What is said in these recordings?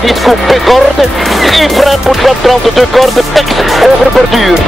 de Gorde. Efraim Poet van Trante de Gorde. Pex over borduur.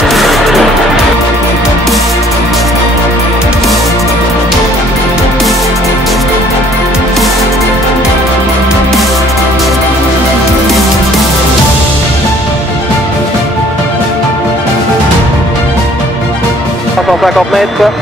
À 150 mètres,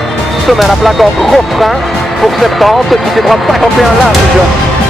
sommet à la plaque en gros frein pour 70 qui défend 51 large.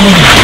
Oh,